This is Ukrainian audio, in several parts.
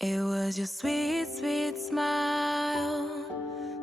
It was your sweet, sweet smile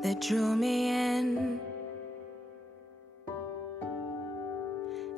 that drew me in.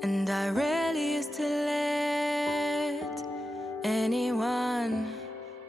And I rarely used to let anyone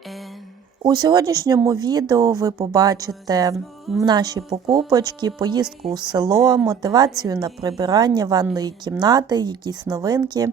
in. У сьогоднішньому відео ви побачите наші покупочки, поїздку у село, мотивацію на прибирання ванної кімнати, якісь новинки.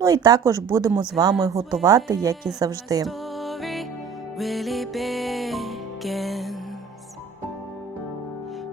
Ну і також будемо з вами готувати, як і завжди. Really begins.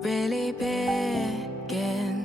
Really begins.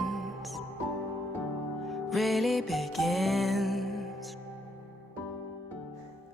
Really begins.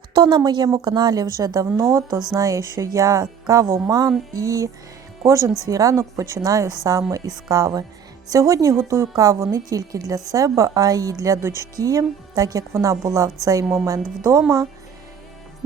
Хто на моєму каналі вже давно, то знає, що я кавоман і кожен свій ранок починаю саме із кави. Сьогодні готую каву не тільки для себе, а й для дочки, так як вона була в цей момент вдома.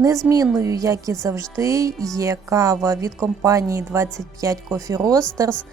Незмінною, як і завжди, є кава від компанії 25 Coffee Roasters.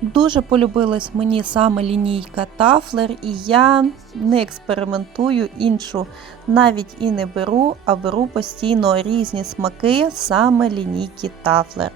Дуже полюбилась мені саме лінійка Тафлер, і я не експериментую іншу навіть і не беру, а беру постійно різні смаки саме лінійки Тафлер.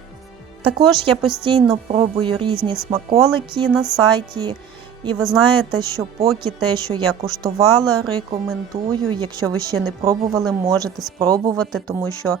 Також я постійно пробую різні смаколики на сайті. І ви знаєте, що поки те, що я куштувала, рекомендую. Якщо ви ще не пробували, можете спробувати, тому що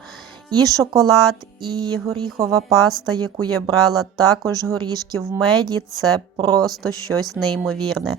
і шоколад, і горіхова паста, яку я брала, також горішки в меді це просто щось неймовірне.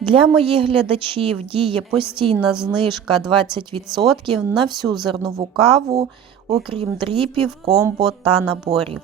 Для моїх глядачів діє постійна знижка 20% на всю зернову каву, окрім дріпів, комбо та наборів.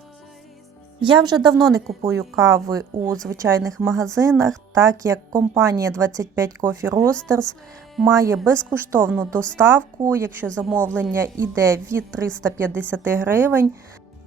Я вже давно не купую кави у звичайних магазинах, так як компанія 25 Coffee Roasters має безкоштовну доставку, якщо замовлення йде від 350 гривень.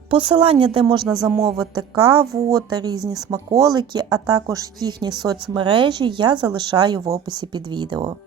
Посилання, де можна замовити каву та різні смаколики, а також їхні соцмережі, я залишаю в описі під відео.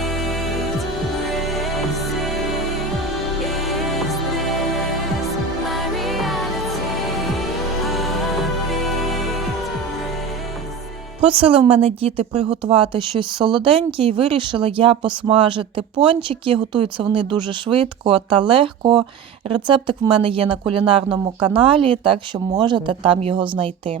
Просили в мене діти приготувати щось солоденьке і вирішила я посмажити пончики. Готуються вони дуже швидко та легко. Рецептик в мене є на кулінарному каналі, так що можете там його знайти.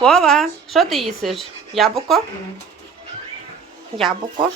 Вова, що ти їсиш? Яблуко? Яблуко.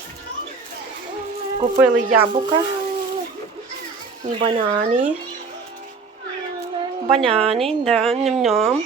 Купили яблука. І банани. Банани, да, ням-ням.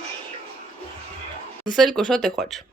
Зусильку, що ти хочеш?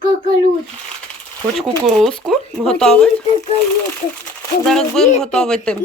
Как. Хоч кукурузку готовить? Зараз будемо готувати.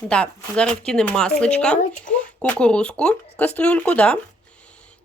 Да, зараз вкинемо масличка, кукурузку в кастрюльку, да.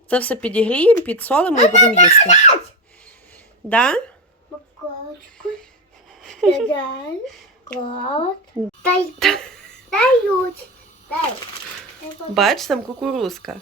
Це все підігріємо, підсолимо і будемо їсти. Да? Макашку. Дай. Клад. Дай. Дают. Дай. Бач, там кукурузка.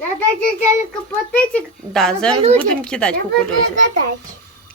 Надо взяли капотичек. Да, зараз будемо кидати кукурузу.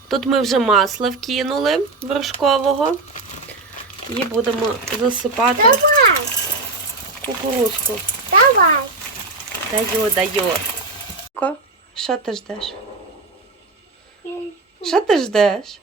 Тут ми вже масло вкинули вершкового. І будемо засипати Давай. кукурузку. Давай. Даю, даю. Ко, Що ти ждеш? Що ти ждеш?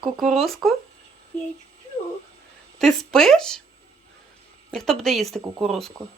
Кукурузку? Я сплю. Ти спиш? І хто буде їсти кукурузку?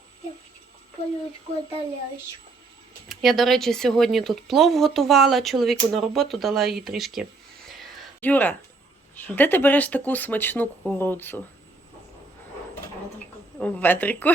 Я полючку тарелочку. Я, до речі, сьогодні тут плов готувала, чоловіку на роботу дала їй трішки. Юра, де ти береш таку смачну кукурудзу? В ведрику.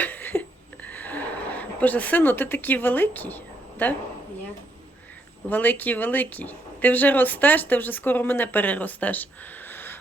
Боже, сину, ти такий великий, так? Ні. Великий, великий. Ти вже ростеш, ти вже скоро мене переростеш.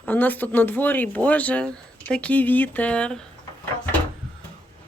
А в нас тут на дворі, Боже, такий вітер.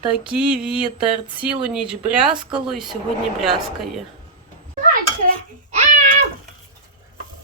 Такий вітер. Цілу ніч брязкало і сьогодні брязкає.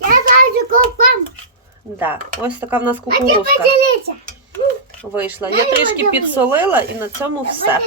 Я знаю, копам. Да, ось така в нас кукурузка вийшла. Я трішки підсолила і на цьому все.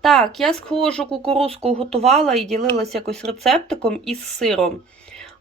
Так, я схожу кукурузку готувала і ділилась якось рецептиком із сиром.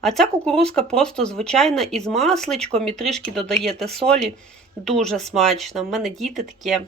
А ця кукурузка просто звичайна із масличком і трішки додаєте солі. Дуже смачно. В мене діти таке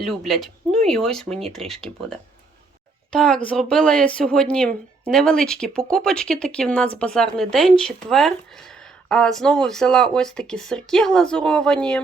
люблять. Ну і ось мені трішки буде. Так, зробила я сьогодні невеличкі покупочки, такі в нас базарний день, четвер. А знову взяла ось такі сирки глазуровані.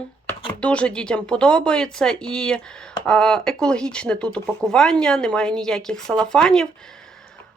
Дуже дітям подобається. І а, екологічне тут упакування, немає ніяких салафанів.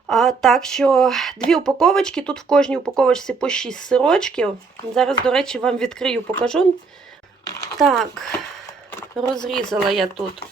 А, так що дві упаковочки. Тут в кожній упаковочці по 6 сирочків. Зараз, до речі, вам відкрию, покажу. Так, розрізала я тут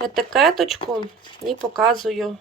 етикеточку і показую.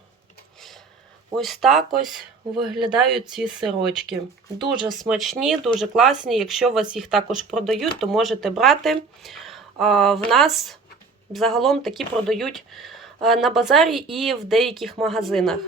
Ось так ось виглядають ці сирочки. Дуже смачні, дуже класні. Якщо у вас їх також продають, то можете брати. В нас загалом такі продають на базарі і в деяких магазинах.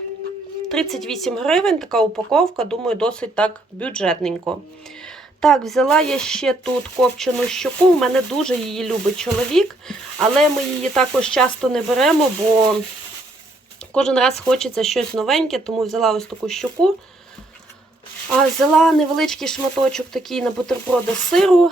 38 гривень така упаковка, думаю, досить так бюджетненько. Так, взяла я ще тут копчену щуку. У мене дуже її любить чоловік, але ми її також часто не беремо, бо кожен раз хочеться щось новеньке, тому взяла ось таку щуку. А взяла невеличкий шматочок такий на бутерброди сиру.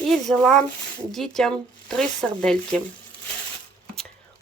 І взяла дітям три сардельки.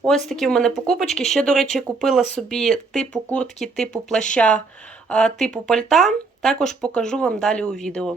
Ось такі в мене покупочки. Ще, до речі, купила собі типу куртки, типу плаща, типу пальта. Також покажу вам далі у відео.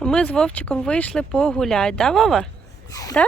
Ми з Вовчиком вийшли погуляти, да, Вова? Да?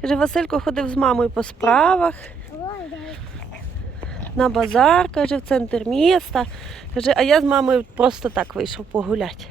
Каже, Василько ходив з мамою по справах, на базар, каже, в центр міста. Каже, а я з мамою просто так вийшов погуляти.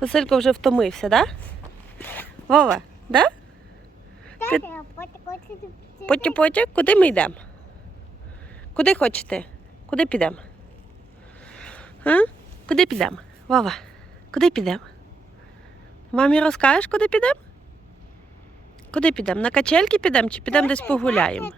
Василько вже втомився, да? Вова, да? Поті-поті, куди ми йдемо? Куди хочете? Куди підемо? А? Куди підемо? Вова, куди підемо? Мамі розкажеш, куди підемо? Куди підемо? На качельки підемо чи підемо десь погуляємо?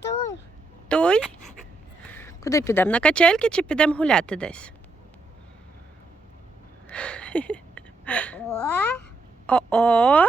Той. Той? Куди підемо? На качельки чи підемо гуляти десь? О-о!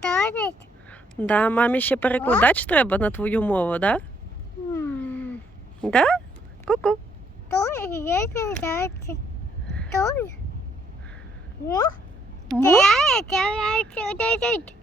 так, да, мамі ще перекладач треба на твою мову, да? Да? Ку-ку. Ти, ти.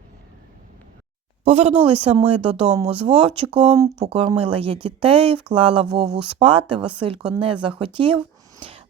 Повернулися ми додому з Вовчиком, покормила я дітей, вклала Вову спати, Василько не захотів.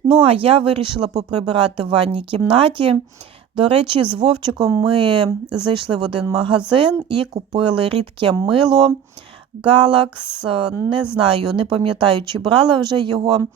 Ну, а я вирішила поприбирати в ванній кімнаті. До речі, з Вовчиком ми зайшли в один магазин і купили рідке мило Galax. Е, Не знаю, не пам'ятаю, чи брала вже його.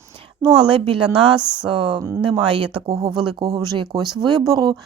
Ну, але біля нас е, немає такого великого вже якогось вибору.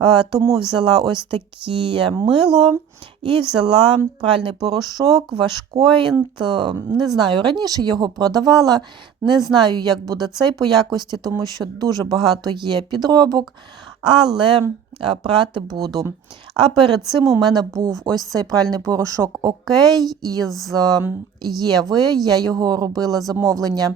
Е, Тому взяла ось таке мило і взяла пральний порошок, важкоінт. Е, Не знаю, раніше його продавала. Не знаю, як буде цей по якості, тому що дуже багато є підробок, але е, прати буду. А перед цим у мене був ось цей пральний порошок Окей із е, Єви. Я його робила замовлення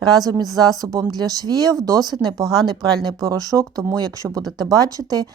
разом із засобом для швів. Досить непоганий пральний порошок, тому якщо будете бачити е,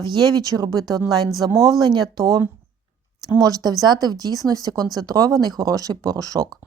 в Єві чи робити онлайн замовлення, то можете взяти в дійсності концентрований хороший порошок.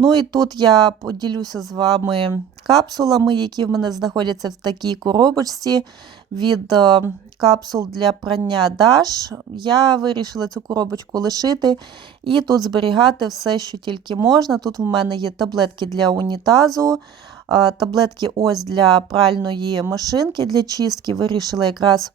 Ну і тут я поділюся з вами капсулами, які в мене знаходяться в такій коробочці від е, капсул для прання Dash. Я вирішила цю коробочку лишити і тут зберігати все, що тільки можна. Тут в мене є таблетки для унітазу, е, таблетки ось для пральної машинки для чистки. Вирішила якраз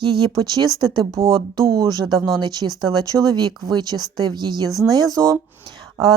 її почистити, бо дуже давно не чистила. Чоловік вичистив її знизу,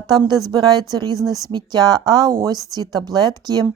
там, де збирається різне сміття. А ось ці таблетки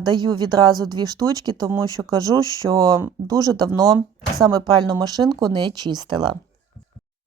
даю відразу дві штучки, тому що кажу, що дуже давно саме пральну машинку не чистила.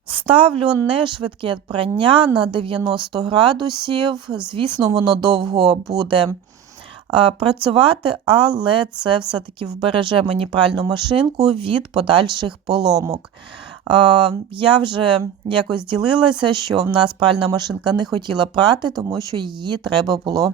Ставлю нешвидке прання на 90 градусів. Звісно, воно довго буде працювати, але це все-таки вбереже мені пральну машинку від подальших поломок. Я вже якось ділилася, що в нас пральна машинка не хотіла прати, тому що її треба було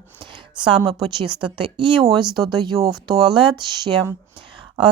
саме почистити. І ось додаю в туалет ще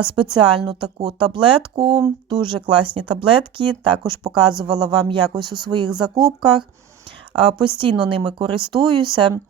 спеціальну таку таблетку, дуже класні таблетки. Також показувала вам якось у своїх закупках. Постійно ними користуюся.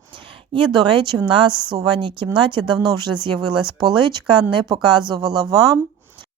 І, до речі, в нас у ванній кімнаті давно вже з'явилась поличка, не показувала вам.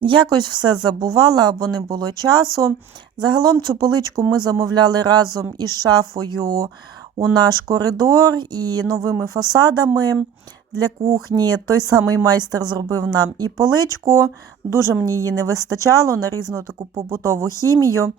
Якось все забувала або не було часу. Загалом цю поличку ми замовляли разом із шафою у наш коридор і новими фасадами для кухні. Той самий майстер зробив нам і поличку. Дуже мені її не вистачало на різну таку побутову хімію.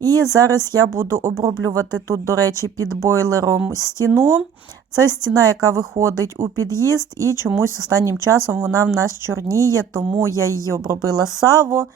І зараз я буду оброблювати тут, до речі, під бойлером стіну. Це стіна, яка виходить у під'їзд, і чомусь останнім часом вона в нас чорніє, тому я її обробила саво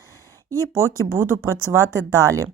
і поки буду працювати далі.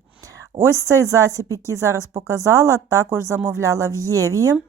Ось цей засіб, який зараз показала, також замовляла в Єві.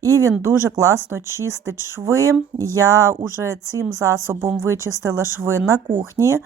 І він дуже класно чистить шви. Я уже цим засобом вичистила шви на кухні.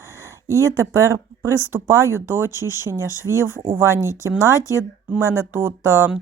І тепер приступаю до очищення швів у ванній кімнаті. У мене тут е,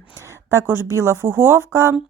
також біла фуговка,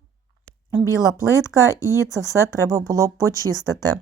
біла плитка, і це все треба було почистити.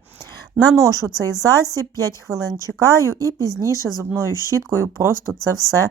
Наношу цей засіб, 5 хвилин чекаю, і пізніше зубною щіткою просто це все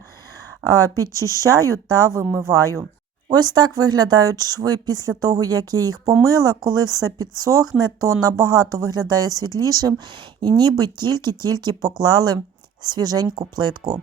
е, підчищаю та вимиваю. Ось так виглядають шви після того, як я їх помила. Коли все підсохне, то набагато виглядає світлішим і ніби тільки-тільки поклали свіженьку плитку.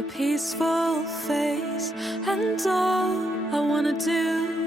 A peaceful face, and all I wanna do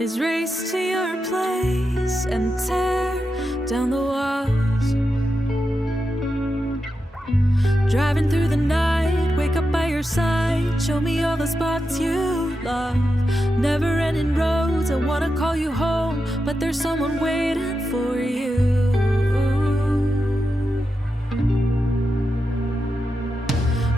is race to your place and tear down the walls. Driving through the night, wake up by your side, show me all the spots you love. Never ending roads, I wanna call you home, but there's someone waiting for you.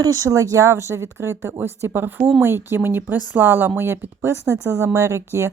Вирішила я вже відкрити ось ці парфуми, які мені прислала моя підписниця з Америки.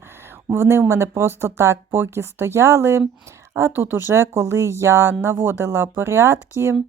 Вони в мене просто так поки стояли. А тут уже, коли я наводила порядки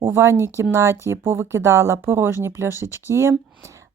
у ванній кімнаті, повикидала порожні пляшечки.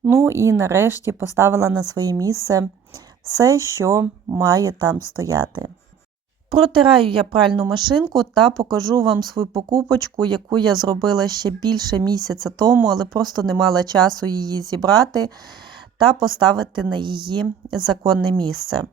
Ну і нарешті поставила на своє місце все, що має там стояти. Протираю я пральну машинку та покажу вам свою покупочку, яку я зробила ще більше місяця тому, але просто не мала часу її зібрати та поставити на її законне місце.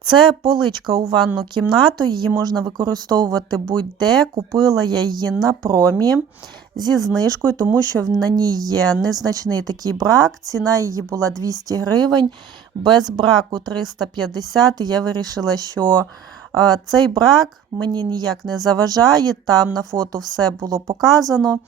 Це поличка у ванну кімнату, її можна використовувати будь-де. Купила я її на промі зі знижкою, тому що на ній є незначний такий брак. Ціна її була 200 гривень, без браку 350. І я вирішила, що Цей брак мені ніяк не заважає, там на фото все було показано.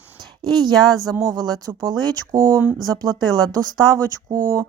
І я замовила цю поличку, заплатила доставочку.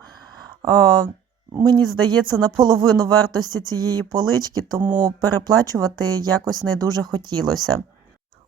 Мені здається, на половину вартості цієї полички, тому переплачувати якось не дуже хотілося.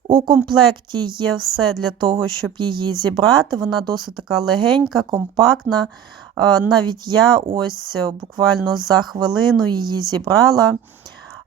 У комплекті є все для того, щоб її зібрати. Вона досить така легенька, компактна. Навіть я ось е, буквально за хвилину її зібрала.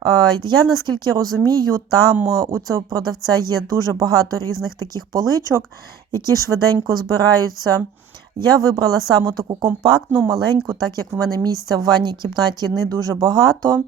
А, Я наскільки розумію, там е, у цього продавця є дуже багато різних таких поличок, які швиденько збираються. Я вибрала саме таку компактну, маленьку, так як в мене місця в ванній кімнаті не дуже багато.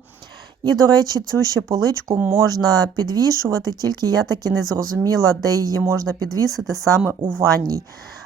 І, до речі, цю ще поличку можна підвішувати, тільки я таки не зрозуміла, де її можна підвісити саме у ванній,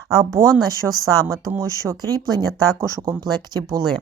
або на що саме, тому що кріплення також у комплекті були.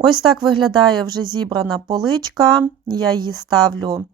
Ось так виглядає вже зібрана поличка. Я її ставлю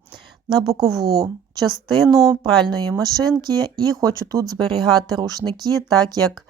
на бокову частину пральної машинки і хочу тут зберігати рушники, так як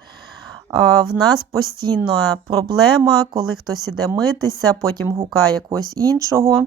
в нас постійна проблема, коли хтось іде митися, потім гукає когось іншого.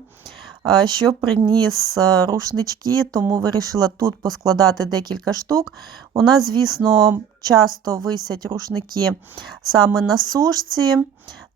Що приніс рушнички, тому вирішила тут поскладати декілька штук. У нас, звісно, часто висять рушники саме на сушці,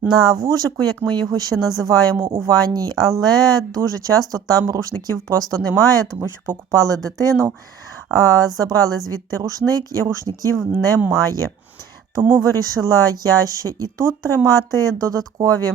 на вужику, як ми його ще називаємо у ванній, але дуже часто там рушників просто немає, тому що покупали дитину, забрали звідти рушник і рушників немає. Тому вирішила я ще і тут тримати додаткові.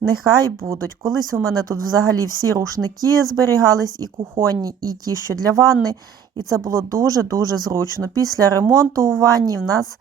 Нехай будуть. Колись у мене тут взагалі всі рушники зберігались, і кухонні, і ті, що для ванни. І це було дуже-дуже зручно. Після ремонту у ванні в нас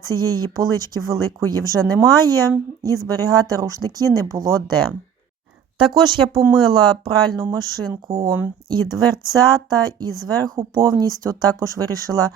цієї полички великої вже немає, і зберігати рушники не було де. Також я помила пральну машинку і дверцята, і зверху повністю. Також вирішила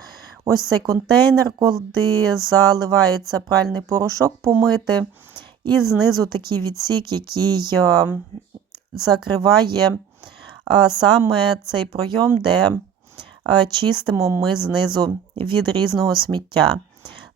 ось цей контейнер, куди заливається пральний порошок помити. І знизу такий відсік, який е, закриває саме цей пройом, де е, чистимо ми знизу від різного сміття.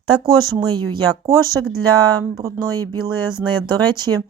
Також мию я кошик для брудної білизни. До речі,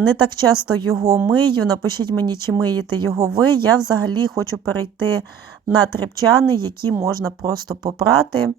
не так часто його мию. Напишіть мені, чи миєте його ви. Я взагалі хочу перейти на тряпчани, які можна просто попрати.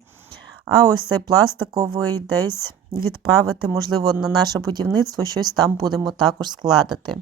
А ось цей пластиковий десь відправити, можливо, на наше будівництво, щось там будемо також складати.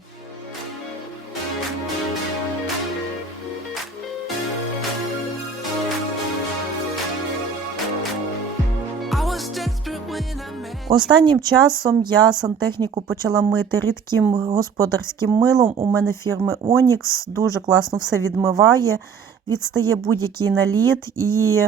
Останнім часом я сантехніку почала мити рідким господарським милом. У мене фірми Onyx дуже класно все відмиває, відстає будь-який наліт, і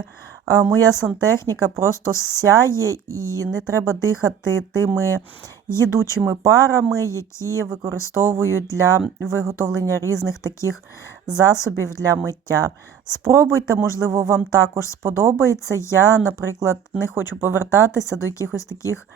моя сантехніка просто сяє і не треба дихати тими їдучими парами, які використовують для виготовлення різних таких засобів для миття. Спробуйте, можливо, вам також сподобається. Я, наприклад, не хочу повертатися до якихось таких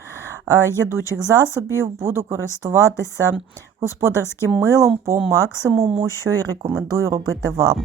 їдучих засобів, буду користуватися господарським милом по максимуму, що і рекомендую робити вам.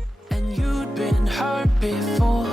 before.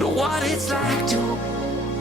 Know what it's like to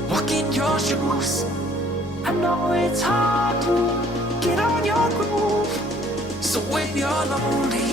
walk in your shoes. I know it's hard to get on your groove. So when you're lonely,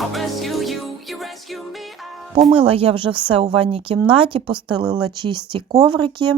I'll rescue you, you rescue me. Помила я вже все у ванній кімнаті, постелила чисті коврики.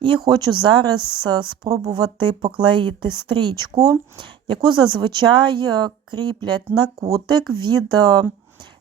І хочу зараз е, спробувати поклеїти стрічку, яку зазвичай е, кріплять на кутик від е,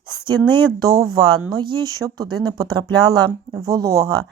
стіни до ванної, щоб туди не потрапляла волога.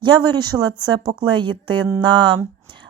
Я вирішила це поклеїти на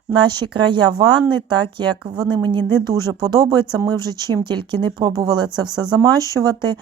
наші края ванни, так як вони мені не дуже подобаються. Ми вже чим тільки не пробували це все замащувати,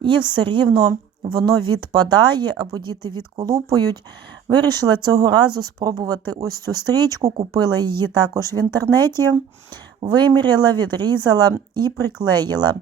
і все рівно воно відпадає або діти відколупують. Вирішила цього разу спробувати ось цю стрічку, купила її також в інтернеті, виміряла, відрізала і приклеїла.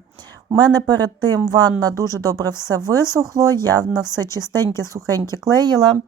У мене перед тим ванна дуже добре все висохло, я на все чистеньке, сухеньке клеїла.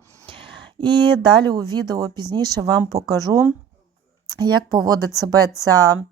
І далі у відео пізніше вам покажу, як поводить себе ця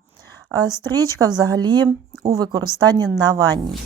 е, стрічка взагалі у використанні на ванні.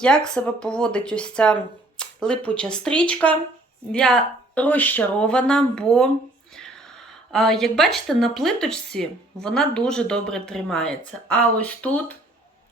Як себе поводить ось ця липуча стрічка. Я розчарована, бо, як бачите, на плиточці вона дуже добре тримається. А ось тут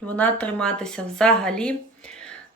вона триматися взагалі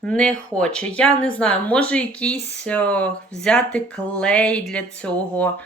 не хоче. Я не знаю, може якийсь взяти клей для цього.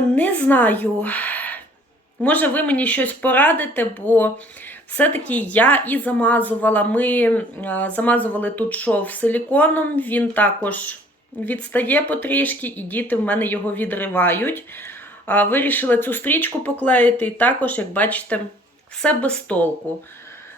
Не знаю. Може, ви мені щось порадите, бо все-таки я і замазувала. Ми е, замазували тут шов силіконом, він також відстає потрішки, і діти в мене його відривають. Вирішила цю стрічку поклеїти, і також, як бачите, все без толку.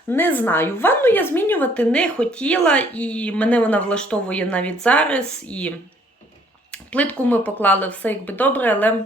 Не знаю, ванну я змінювати не хотіла, і мене вона влаштовує навіть зараз. І плитку ми поклали все якби добре, але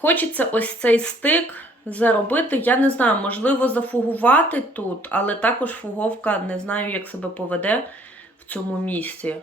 хочеться ось цей стик заробити. Я не знаю, можливо, зафугувати тут, але також фуговка не знаю, як себе поведе в цьому місці.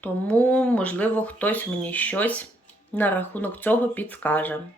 Тому, можливо, хтось мені щось на рахунок цього підскаже.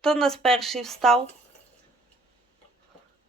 Хто у нас перший встав?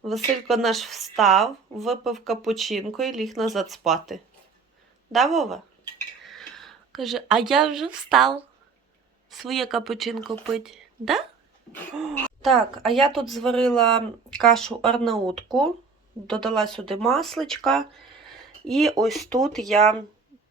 Василько наш встав, випив капучинку і ліг назад спати. Да, Вова? Каже, а я вже встав. Своє капучинко пить. Да? Так, а я тут зварила кашу арнаутку, додала сюди масличка. І ось тут я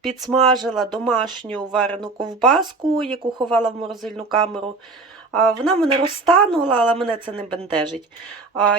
підсмажила домашню варену ковбаску, яку ховала в морозильну камеру. Вона мене розтанула, але мене це не бентежить.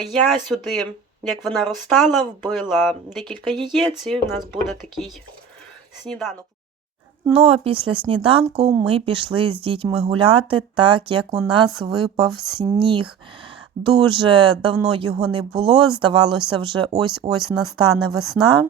Я сюди, як вона розтала, вбила декілька яєць, і у нас буде такий сніданок. Ну, а після сніданку ми пішли з дітьми гуляти, так як у нас випав сніг. Дуже давно його не було. Здавалося, вже ось-ось настане весна,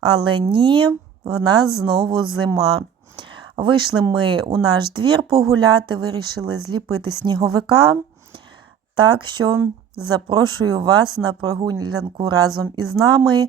але ні, в нас знову зима. Вийшли ми у наш двір погуляти, вирішили зліпити сніговика. Так що запрошую вас на прогулянку разом із нами.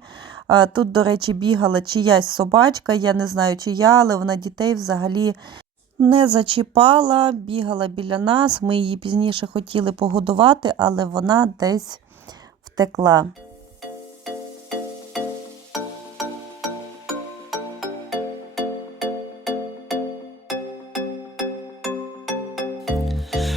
Тут, до речі, бігала чиясь собачка, я не знаю чия, але вона дітей взагалі не зачіпала, бігала біля нас. Ми її пізніше хотіли погодувати, але вона десь втекла.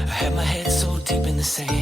I had my head so deep in the sand.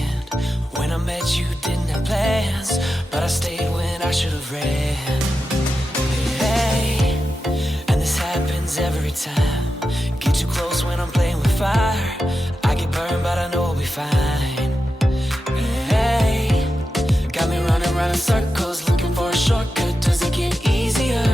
Circles, looking for a shortcut. Does it get easier?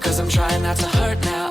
Cause I'm trying not to hurt now.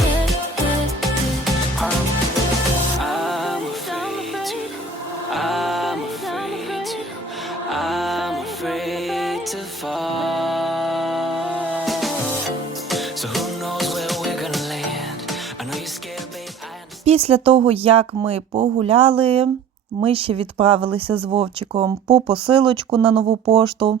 Після того, як ми погуляли, ми ще відправилися з Вовчиком по посилочку на нову пошту.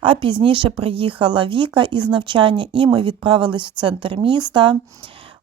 А пізніше приїхала Віка із навчання, і ми відправились в центр міста.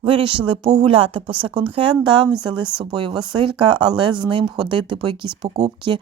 Вирішили погуляти по секонд-хендам, взяли з собою Василька, але з ним ходити по якісь покупки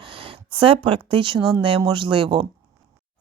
це практично неможливо.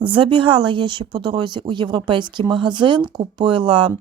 Забігала я ще по дорозі у європейський магазин, купила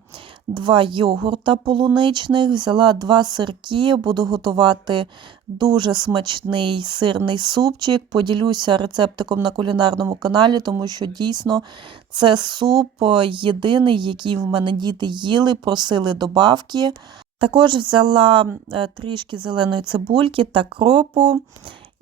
два йогурта полуничних, взяла два сирки, буду готувати дуже смачний сирний супчик. Поділюся рецептиком на кулінарному каналі, тому що дійсно це суп е, єдиний, який в мене діти їли, просили добавки. Також взяла е, трішки зеленої цибульки та кропу.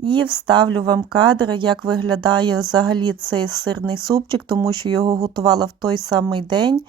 І вставлю вам кадр, як виглядає взагалі цей сирний супчик, тому що його готувала в той самий день.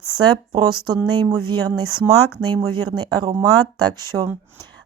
Це просто неймовірний смак, неймовірний аромат. Так що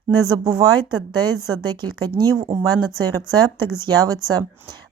не забувайте, десь за декілька днів у мене цей рецептик з'явиться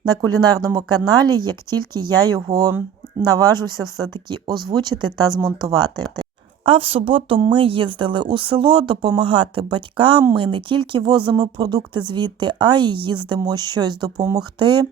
на кулінарному каналі, як тільки я його наважуся все-таки озвучити та змонтувати. А в суботу ми їздили у село допомагати батькам. Ми не тільки возимо продукти звідти, а й їздимо щось допомогти.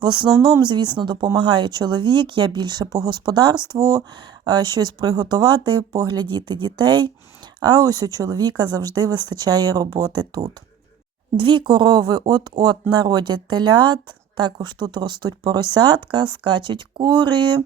В основному, звісно, допомагає чоловік, я більше по господарству, е, щось приготувати, поглядіти дітей. А ось у чоловіка завжди вистачає роботи тут. Дві корови от-от народять телят, також тут ростуть поросятка, скачуть кури.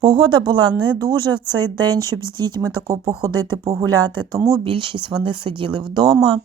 Погода була не дуже в цей день, щоб з дітьми тако походити, погуляти, тому більшість вони сиділи вдома.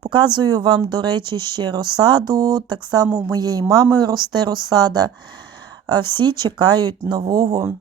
Показую вам, до речі, ще розсаду. Так само у моєї мами росте розсада. Всі чекають нового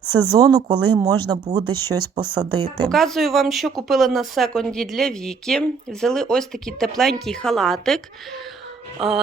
сезону, коли можна буде щось посадити. Показую вам, що купили на секонді для Віки. Взяли ось такий тепленький халатик.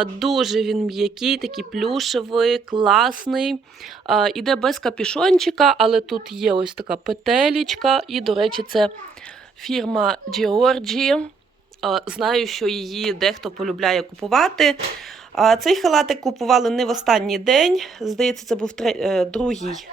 Дуже він м'який, такий плюшевий, класний. Іде без капішончика, але тут є ось така петелечка. І, до речі, це фірма Giorgi. Знаю, що її дехто полюбляє купувати. Цей халатик купували не в останній день. Здається, це був е, другий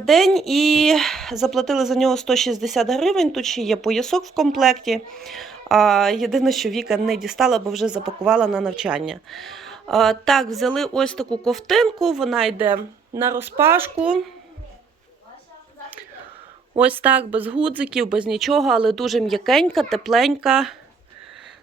день. І заплатили за нього 160 гривень. Тут ще є поясок в комплекті. Єдине, що Віка не дістала, бо вже запакувала на навчання. Так, взяли ось таку ковтинку, вона йде на розпашку. Ось так, без гудзиків, без нічого, але дуже м'якенька, тепленька.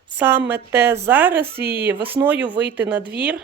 Саме те зараз і весною вийти на двір.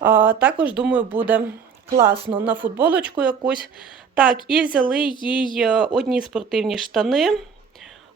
А, також, думаю, буде класно на футболочку якусь. Так, і взяли їй е, одні спортивні штани.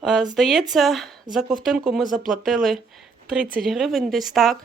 Е, Здається, за ковтинку ми заплатили 30 гривень десь так.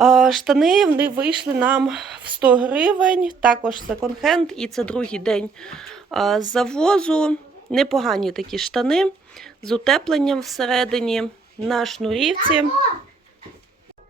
Е, Штани вони вийшли нам в 100 гривень, також секонд-хенд, і це другий день е, завозу. Непогані такі штани з утепленням всередині на шнурівці.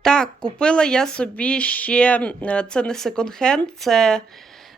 Так, купила я собі ще, це не секонд-хенд, це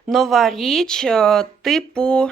нова річ, типу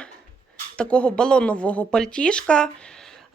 такого балонового пальтішка.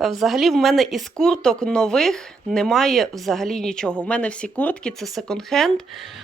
Е, Взагалі, в мене із курток нових немає взагалі нічого. У мене всі куртки це секонд-хенд,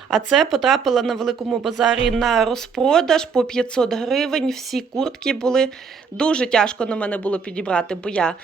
а це потрапила на великому базарі на розпродаж по 500 гривень. Всі куртки були. Дуже тяжко на мене було підібрати, бо я,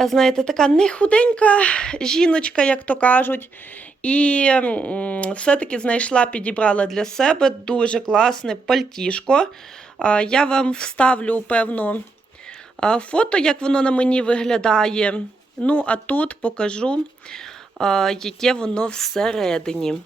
е, знаєте, така не худенька жіночка, як то кажуть. І все-таки знайшла, підібрала для себе дуже класне пальтішко. Я вам вставлю, певно, фото, як воно на мені виглядає. Ну, а тут покажу, яке воно всередині.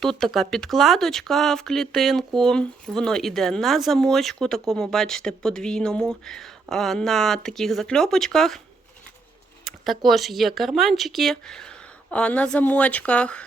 Тут така підкладочка в клітинку, воно йде на замочку, такому, бачите, подвійному, на таких закльопочках. Також є карманчики на замочках.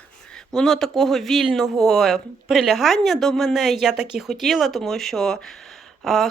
Воно такого вільного прилягання до мене. Я так і хотіла, тому що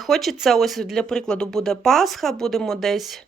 хочеться, ось для прикладу, буде Пасха, будемо десь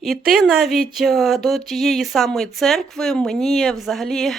іти навіть е, до тієї самої церкви. Мені взагалі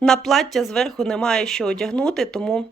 на плаття зверху немає що одягнути, тому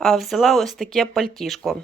взяла ось таке пальтішко.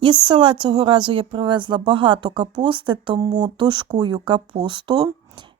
Із села цього разу я привезла багато капусти, тому тушкую капусту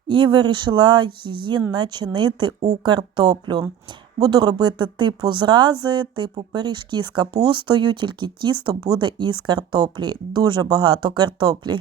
і вирішила її начинити у картоплю. Буду робити типу зрази, типу пиріжки з капустою, тільки тісто буде із картоплі. Дуже багато картоплі.